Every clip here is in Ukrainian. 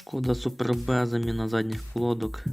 Шкода Б, заміна задніх колодок.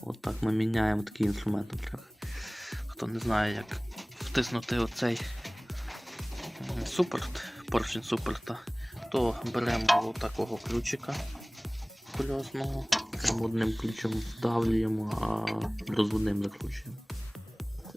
От так ми міняємо такий інструмент. Хто не знає, як втиснути оцей супорт, поршень супорта, то беремо такого ключика кольосного, одним ключом здавлюємо, а розводним закручуємо.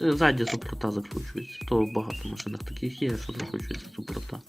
Е, Ззаді супорта закручується. То багато машинах таких є, що закручується супорта.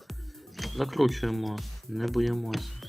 Закручуємо, не боїмося.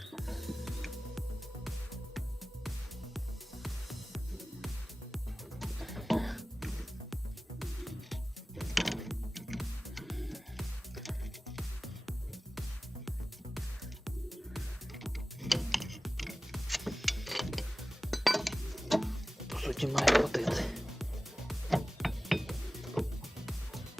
По суті має хватити.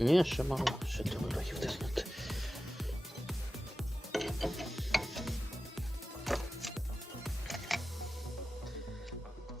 Ні, ще мало, ще треба трохи втиснути.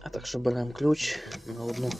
А так що беремо ключ на одну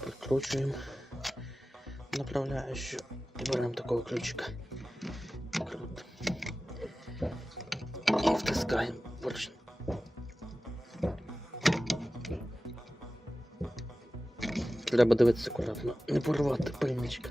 прикручуємо направляючу і беремо такого ключика. Крутимо. І втискаємо поршень. Треба дивитися акуратно, не порвати пильничка.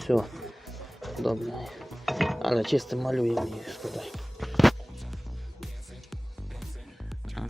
Все. Добре. Але чисто малюємо її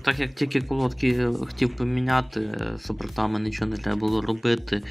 Так як тільки колодки хотів поміняти, е, супортами нічого не треба було робити.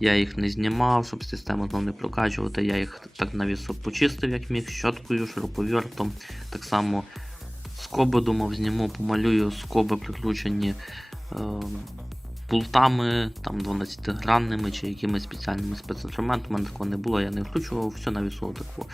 Я їх не знімав, щоб систему знову не прокачувати. Я їх так на почистив, як міг, щоткою, шуруповертом. Так само скоби думав, зніму, помалюю, скоби прикручені е, пултами, там 12-гранними чи якимись спеціальними спецінструментами. Такого не було, я не вкручував, все на вісу таку.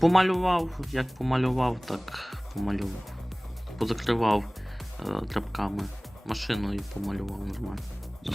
Помалював, як помалював, так помалював. Позакривав е, тряпками машину і помалював нормально.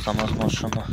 Сама зношена.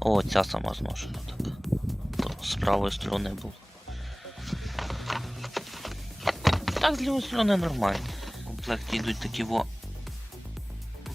О, ця сама зношена так. З правої сторони був. Так, з лівої сторони нормально. В комплекті йдуть такі во.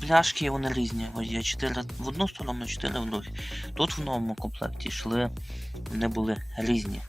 Пляшки вони різні. Ось є 4 в одну сторону, 4 в другу. Тут в новому комплекті йшли, вони були різні.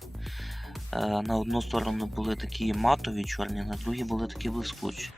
Е, на одну сторону були такі матові чорні, на другій були такі блискучі.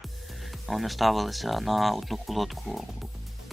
Вони ставилися на одну колодку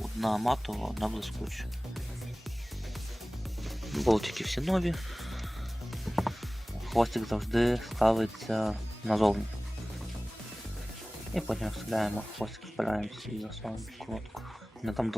Одна матова, одна блискуча. Болтики всі нові. Хвостик завжди ставиться назовні. І потім вставляємо хвостик, впираємося і засовуємо колодку. Вони там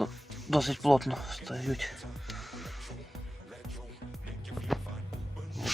досить плотно стають.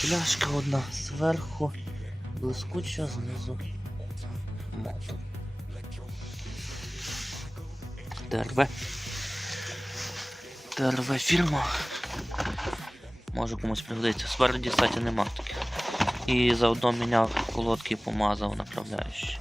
Пляшка одна зверху, блискуча знизу. Матова. ТРВ. ТРВ фірма. Може комусь пригодиться. Спереді, кстати, нема таких. І заодно міняв колодки, помазав направляючи.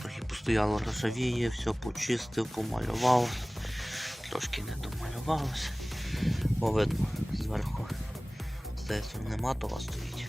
Трохи постояло ржавіє, все почистив, помалював. Трошки не домалювалося. Бо видно, зверху здається не матова стоїть.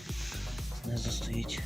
Знизу стоїть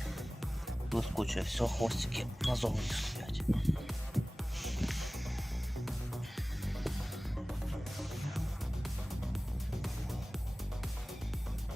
блискуче, все, хвостики назовні стоять.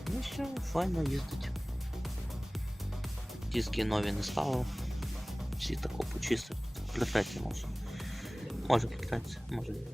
Ну все, файно їздить. Диски нові не ставив. Всі тако почистив. Прикреться може. Може прикреться, може ні.